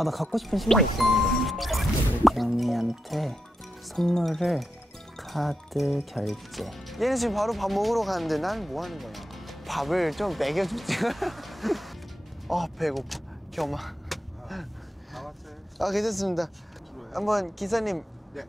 아 나 갖고 싶은 신발 있었는데 우리 경이한테 선물을 카드 결제 얘는 지금 바로 밥 먹으러 가는데 난 뭐 하는 거야? 밥을 좀 먹여주지. 아 배고파. 겸아. 아 괜찮습니다. 한번 기사님 네.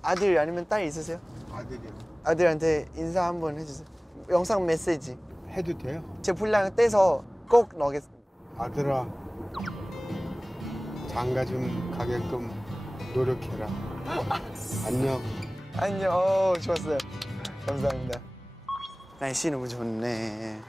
아들 아니면 딸 있으세요? 아들이요. 아들한테 인사 한번 해주세요. 영상 메시지. 해도 돼요? 제 분량 떼서 꼭 넣겠습니다. 아들아, 장가 좀 가게끔 노력해라. 안녕. 안녕. 어, 좋았어요. 감사합니다. 날씨 너무 좋네.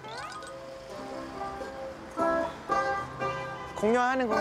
공연하는 거.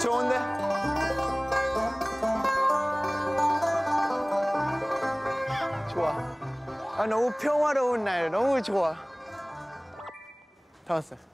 좋은데? 좋아. 아 너무 평화로운 날 너무 좋아. 다 왔어요.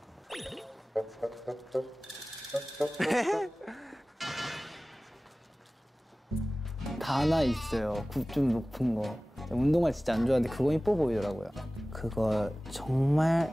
다 하나 있어요. 굽 좀 높은 거. 운동화 진짜 안 좋아하는데 그거 이뻐 보이더라고요. 그거 정말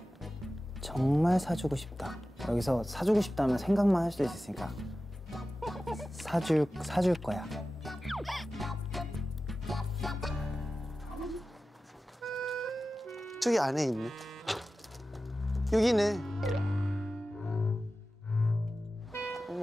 정말 사주고 싶다. 여기서 사주고 싶다면 생각만 할 수도 있으니까. 사줄 사줄 거야. 저기 안에 있네. 여기네.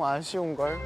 너무 아쉬운 걸.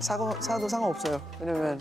사고 사도 상관없어요. 왜냐면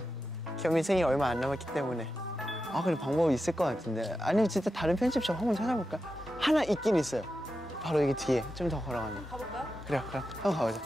겸이 생이 얼마 안 남았기 때문에. 아 그래 방법이 있을 것 같은데. 아니면 진짜 다른 편집샵 한번 찾아볼까? 하나 있긴 있어요. 바로 여기 뒤에 좀 더 걸어가면. 가볼까요? 그래 그럼 한번 가보자.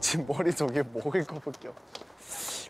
지금 머릿속에 먹을 거밖에 없.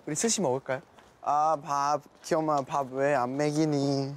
우리 스시 먹을까요? 아, 밥, 기엄아, 밥 왜 안 먹이니?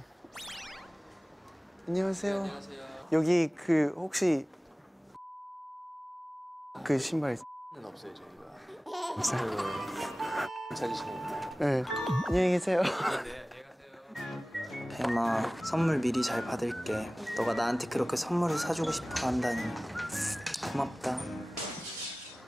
안녕하세요. 여기 그 혹시 그 신발 있... 는 없어요 저희가. 없어요? 찾으시는 네. 안녕히 계세요. 혜마 선물 미리 잘 받을게 너가 나한테 그렇게 선물을 사주고 싶어 한다니 고맙다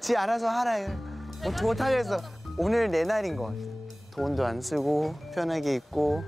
지 알아서 하라요. 뭐 못하겠어. 오늘 내 날인 것 같아. 돈도 안 쓰고 편하게 있고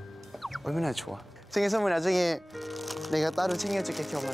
얼마나 좋아. 생일 선물 나중에 내가 따로 챙겨줄게, 기엄아.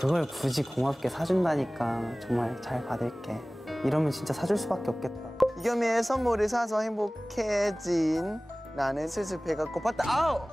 그걸 굳이 고맙게 사준다니까 정말 잘 받을게. 이러면 진짜 사줄 수밖에 없겠다. 이겸이의 선물을 사서 행복해진 나는 슬슬 배가 고팠다. 아우!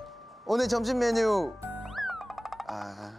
오늘 점심 메뉴. 아,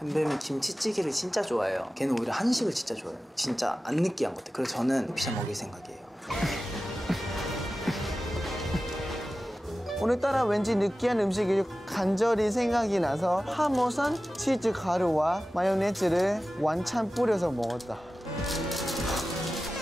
뱀뱀이 김치찌개를 진짜 좋아해요. 걔는 오히려 한식을 진짜 좋아해요. 진짜 안 느끼한 것들. 그래서 저는 피자 먹일 생각이에요 오늘따라 왠지 느끼한 음식이 간절히 생각이 나서 하모산 치즈 가루와 마요네즈를 완찬 뿌려서 먹었다.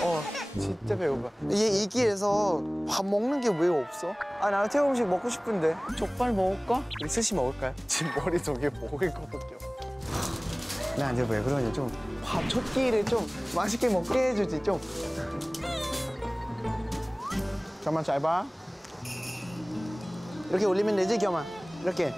어, 진짜 배고파. 얘 이기에서 밥 먹는 게 왜 없어? 아, 나 태국 음식 먹고 싶은데. 족발 먹을까? 우리 스시 먹을까요? 지금 머릿속에 먹을 거밖에 없어. 나한테 왜 그러냐, 좀. 밥 첫 끼를 좀 맛있게 먹게 해주지, 좀. 잠깐만, 잘 봐. 이렇게 올리면 되지, 겸아? 이렇게.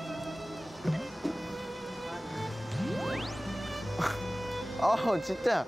어, 진짜.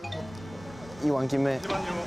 이 왕 김에. 잠시만요.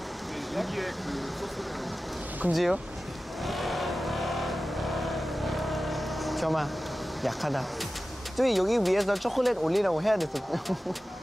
여기에 그 소스. 금지요? 겸아, 약하다. 저기 여기 위에서 초콜릿 올리라고 해야 됐어.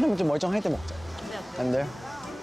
하나만 좀 멀쩡할 때 먹자. 안 돼요?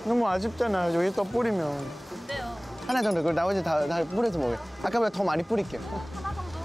너무 아쉽잖아. 여기 또 뿌리면. 안 돼요. 하나 정도. 그걸 나머지 다, 다 뿌려서 먹어요. 아까보다 더 많이 뿌릴게요. 하나 정도?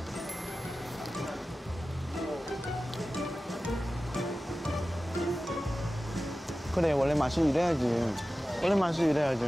그래, 원래 맛이 이래야지. 원래 맛이 이래야지.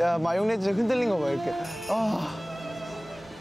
야, 마요네즈 흔들린 거 봐, 이렇게. 아.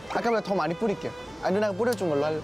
아까보다 더 많이 뿌릴게요. 아, 누나가 뿌려준 걸로 할래.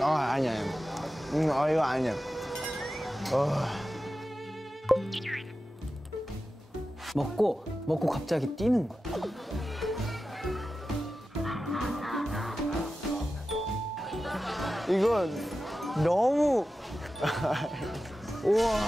어, 아니야. 음, 어, 이거 아니야. 어. 먹고 먹고 갑자기 뛰는 거야 이거 너무. 우와.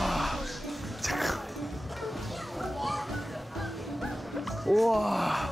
잠깐. 우와.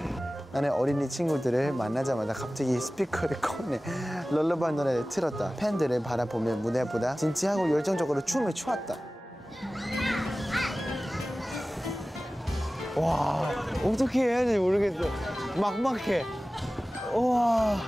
나는 어린이 친구들을 만나자마자 갑자기 스피커를 꺼내 럴러바 노래를 틀었다. 팬들을 바라보며 무대보다 진지하고 열정적으로 춤을 추었다. 와 어떻게 해야 될지 모르겠어. 막막해. 우와.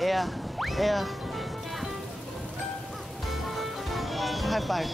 애야, 애야. 하이파이브.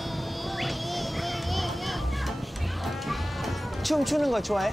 춤 추는 거 좋아해?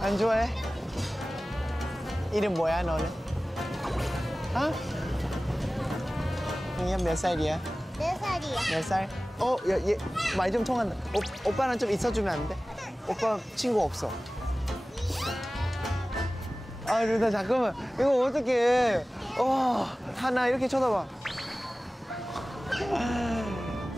안 좋아해? 이름 뭐야 너는? 어? 형이야 몇 살이야? 네 살이야. 몇 살? 어, 야, 얘 많이 좀 통한다. 오, 오빠랑 좀 있어주면 안 돼? 오빠 친구 없어. 아, 루다 잠깐만. 이거 어떡해. 와, 하나 이렇게 쳐다봐.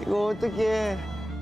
이거 어떡해.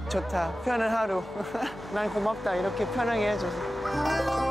좋다. 편한 하루. 난 고맙다. 이렇게 편하게 해줘서.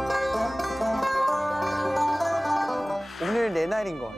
오늘 내 날인 거.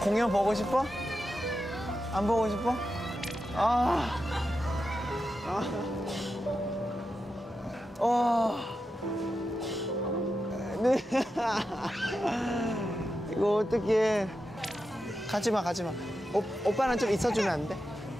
공연 보고 싶어? 안 보고 싶어? 아. 아. 어. 네. 이거 어떡해. 가지 마, 가지 마. 오, 오빠랑 좀 있어주면 안 돼?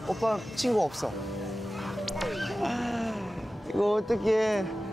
오빠 친구 없어. 이거 어떡해.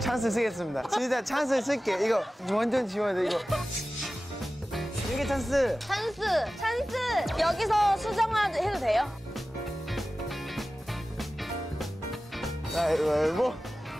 찬스 쓰겠습니다. 진짜 찬스 쓸게. 이거 완전 지워야 돼, 이거. 이게 찬스. 찬스, 찬스. 여기서 수정화 해도 돼요? 가위바위보.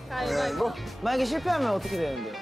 가위바위보. 만약에 실패하면 어떻게 되는데?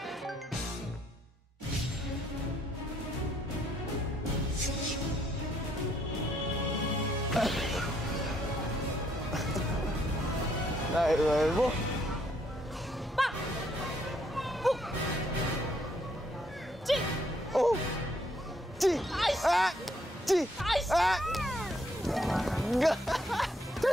가위바위보.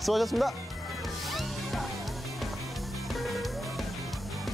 수고하셨습니다.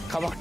가방.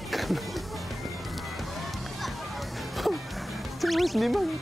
정말 민망.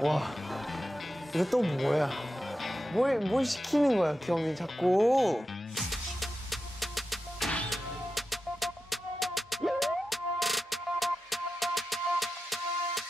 와, 이거 또 뭐야? 뭘, 뭘 시키는 거야, 기영이 자꾸.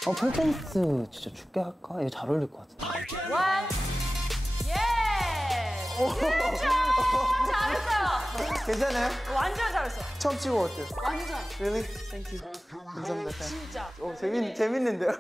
어, 폴댄스 진짜 춥게 할까? 이거 잘 어울릴 것 같은데. 원. 예! 그렇죠! 잘했어요. 괜찮아요? 완전 잘했어. 처음 치고 어때요? 완전. Really? Thank you. 감사합니다. 진짜. 오, 재밌, 재밌는데요?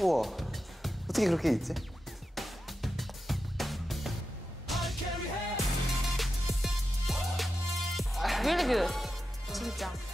우와, 어떻게 그렇게 있지? Really good. 진짜.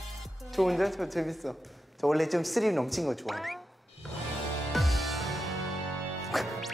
좋은데? 저 재밌어. 저 원래 좀 스릴 넘친 거 좋아해.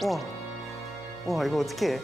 우와, 우와, 이거 어떻게 해?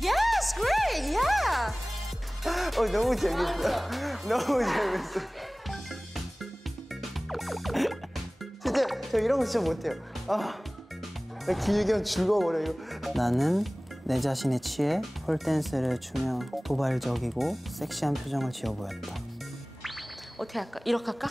Yes, great. Yeah. 어, 너무 재밌어. 너무 재밌어. 진짜, 저 이런 거 진짜 못해요. 아, 나 기획이형 즐거워버려, 이거. 나는 내 자신에 취해 폴댄스를 추며 도발적이고 섹시한 표정을 지어 보였다. 어떻게 할까? 이렇게 할까?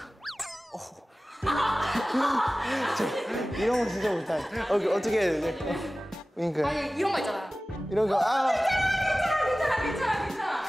이런 거 진짜 못하네. 어, 어떻게 해야 되지? 어, 윙크. 아니 이런 거 있잖아. 이런 거, 아! 괜찮아, 괜찮아, 괜찮아.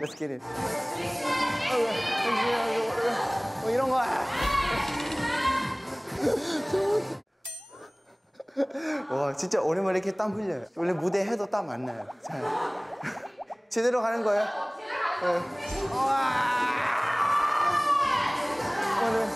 Let's get it. 어, 이런 거. 와, 진짜 오랜만에 이렇게 땀 흘려요. 원래 무대 해도 땀 안 나요. 잘. 제대로 가는 거예요? 네. 와. 오늘.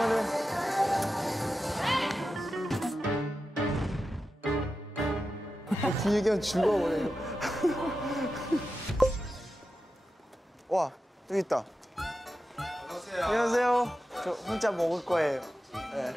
오늘. 기획이 즐거워요. 와, 여기 있다. 안녕하세요. 안녕하세요. 저 혼자 먹을 거예요. 네.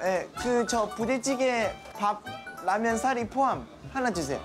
네, 그저 부대찌개 밥 라면 사리 포함 하나 주세요.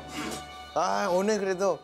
아 오늘 그래도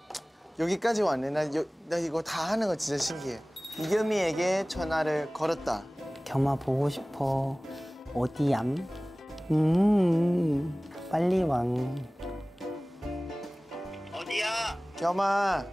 여기까지 왔네. 나, 여, 나 이거 다 하는 거 진짜 신기해. 이겸이에게 전화를 걸었다. 겸아 보고 싶어. 어디얌? 음, 빨리 왕. 어디야? 겸아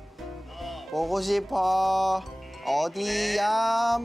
보고 싶어 어디야?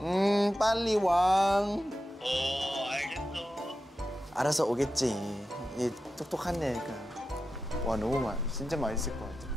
음 빨리 왕. 어 알겠어. 알아서 오겠지. 얘 똑똑한 애가. 와 너무 맛 진짜 맛있을 것 같아.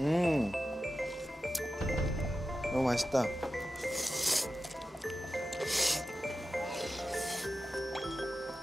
음 너무 맛있다.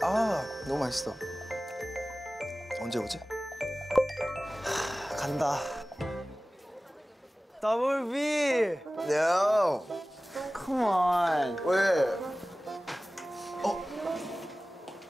아 너무 맛있어. 언제 오지? 하, 간다. 더블 B. No. Come on. 왜? 어?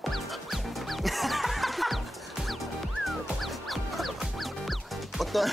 어떤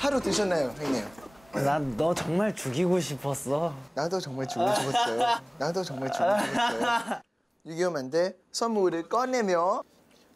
하루 드셨나요, 형님? 난너 정말 죽이고 싶었어. 나도 정말 주고 싶었어요. 나도 정말 주고 싶었어요. 유기엄한테 선물을 꺼내며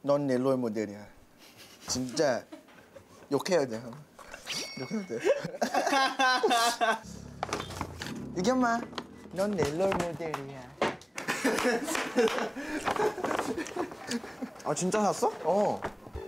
넌내롤 모델이야. 진짜 욕해야 돼. 형. 욕해야 돼. 유기엄마, 넌내롤 모델이야. 아 진짜 샀어? 어,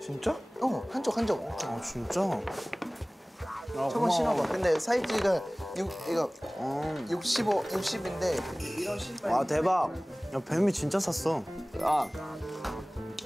진짜? 어, 한쪽 한쪽. 아 진짜? 아, 저번 신어봐. 근데 사이즈가 6, 이거 음. 65, 60인데 이런 신발. 와 대박. 야 뱀이 진짜 샀어. 아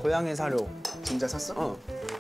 고양이 사료. 진짜 샀어? 어.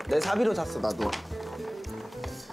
내 사비로 샀어 나도.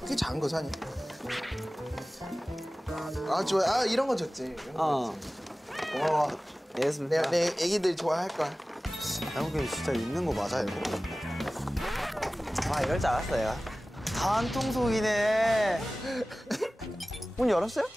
그게 작은 거 사니? 아 좋아. 아 이런 거 좋지. 이런 거 어. 좋지. 고마워. Yes. 내, 내 애기들 좋아할 거야. 여기 진짜 있는 거 맞아 이거? 아 이럴 줄 알았어요. 한통속이네. 문 열었어요?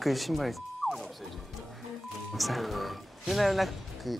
그 신발. 없어요. 유나 유나 그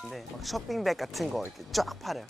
근데 막 쇼핑백 같은 거 이렇게 쫙 팔아요.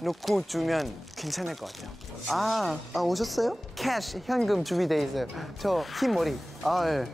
놓고 주면 괜찮을 것 같아요. 아, 아 오셨어요? Cash 현금 준비돼 있어요. 저 흰 머리. 아 예.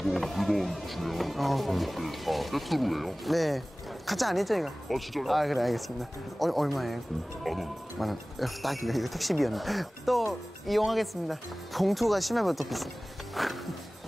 이거 물건 보시면 이렇게 다 세트로예요. 네. 가짜 아니죠 이거? 아 진짜요? 아 그래 알겠습니다. 얼, 얼마예요? 만 원. 만 원. 어, 딱 이거 이거 택시비였는데. 또 이용하겠습니다. 봉투가 심하면 또 비싸.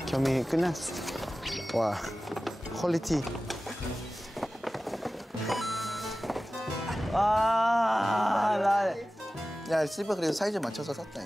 겸이 끝났어. 와 퀄리티. 아, 나야 슬리퍼 그래도 사이즈 맞춰서 샀다.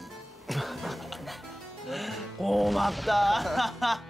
고맙다.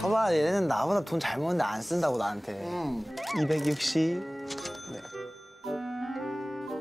봐봐, 얘는 나보다 돈잘 버는데 안 쓴다고 나한테. 음. 260. 네.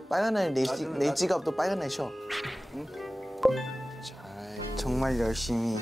빨간 날 내, 지, 내 지갑도 빨간 날 쉬어. 응? 잘 정말 열심히.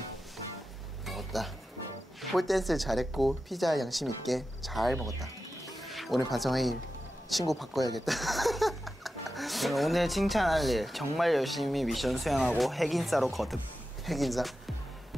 폴댄스 잘했고 피자 양심 있게 잘 먹었다. 오늘 반성회의 친구 바꿔야겠다. 오늘 칭찬할 일. 정말 열심히 미션 수행하고 핵인싸로 거듭. 핵인사.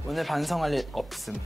오늘 반성할 일 없음.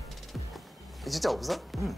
진짜 없어? 응.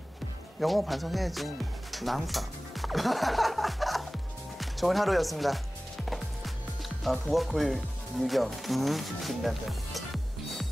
영어 반성해야지. 나 항상. 좋은 하루였습니다. 아, 부가콜 유경, 김남들,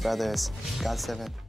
brothers, God seven.